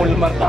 المرضى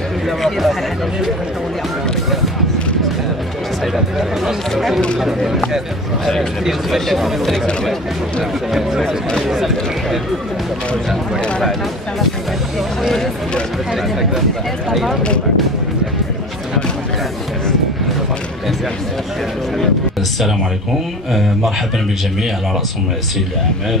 السلام عليكم. آه، مرحبا بالجميع على راسهم سيد الأعمال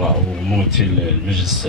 وممثل المجلس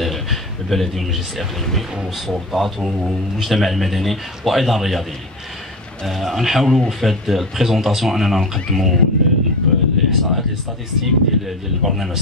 البلدي والمجلس الإقليمي والسلطات والمجتمع المدني وأيضا الرياضيين غنحاولوا في هذه ال présentation أننا نقدموا ال- ال- الاحصاءات les statistiques ديال البرنامج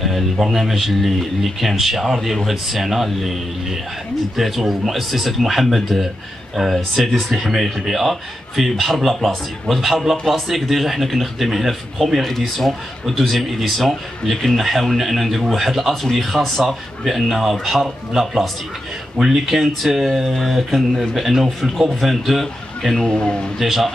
آه، البرنامج اللي اللي كان الشعار ديالو هذه السنة اللي اللي حددته مؤسسة محمد آه، السادس لحماية البيئة في بحر بلا بلاستيك. وهذا بحر بلا بلاستيك déjà حنا كنا خدامين عليه في première édition وال deuxième édition اللي كنا حاولنا ان نديروا واحد الأتولي خاصة بأنها بحر بلا بلاستيك. واللي كانت آه، كان بأنه في ال COP 22 كانوا déjà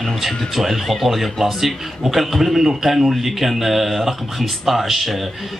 انه تحدثوا على الخطوره ديال البلاستيك وكان قبل منه القانون اللي كان آه، رقم 15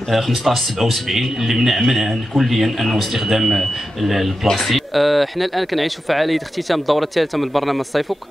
آه، 1577 اللي منع منعا كليا أنه استخدام آه، البلاستيك. آه، حنا الآن كنعيشوا فعالية اختتام الدورة الثالثة من برنامج صيفوك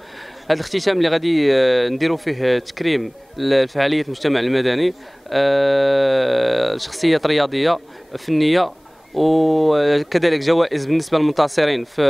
هذا الاختتام اللي غادي آه، نديروا فيه تكريم لفعالية المجتمع المدني آه، شخصيات رياضية فنية وكذلك جوائز بالنسبة للمنتصرين في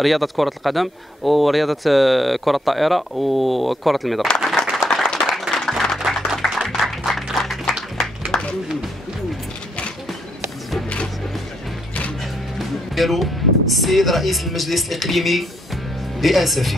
رياضة كرة القدم ورياضة آه، كرة الطائرة وكرة المضرب. السيد رئيس المجلس الإقليمي لاسفي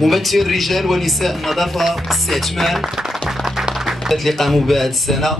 ممثل رجال ونساء النظافة استعتمان اللي قاموا بها هذه السنة.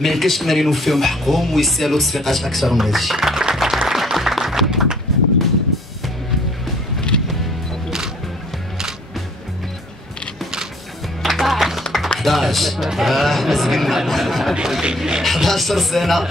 ما يمكنش اننا نوفيهم حقهم ويستاهلوا تصفيقات أكثر من هذا الشيء. حداش. آه حنا زقنا 11 سنة.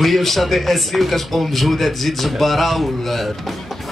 وهي في شاطئ اسفي وكتقوم بمجهودات جد جبارة وال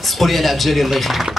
سقوا لي العب جالي الله يخليك.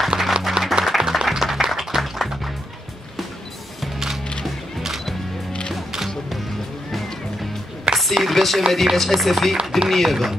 السيد باشا مدينة أسفي بالنيابة.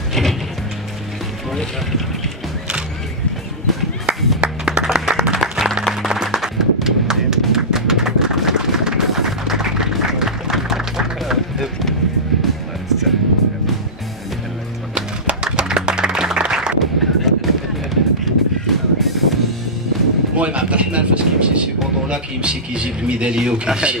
المهم عبد الرحمن فاش كيمشي شي بطولة كيمشي كيجيب الميدالية وكيمشي.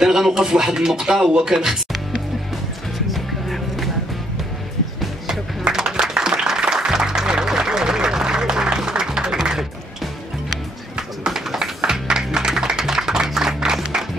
إذا غنوقف واحد النقطة هو كان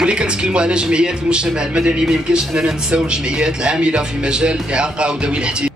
ملي كنتكلموا على جمعيات المجتمع المدني ما يمكنش أننا ننساو الجمعيات العاملة في مجال الاعاقه وذوي الاحتياج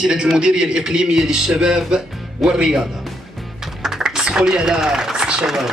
ممثلة المديرية الإقليمية للشباب والرياضة. اسمحوا لي على الشباب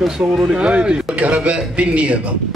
كنصوروا لك الكهرباء بالنيابة.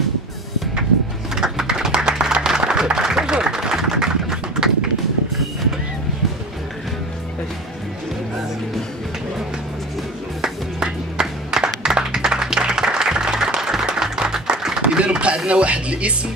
إذا بقى عندنا واحد الاسم.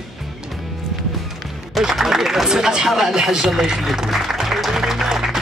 حاره على الحاجة الله يخليكم.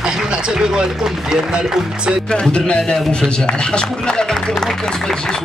نحن نعتبرها الام ديالنا الأم الثانية. ودرنا لها مفاجأة. لحقاش غنديروا ما كانت ما تجيش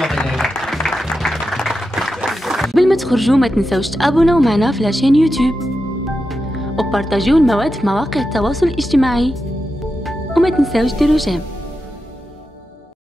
قبل ما تخرجوا ما تنسوش تابوناو معنا في لاشين يوتيوب وبارطاجيو المواد في مواقع التواصل الاجتماعي. uma tensão esterogênea.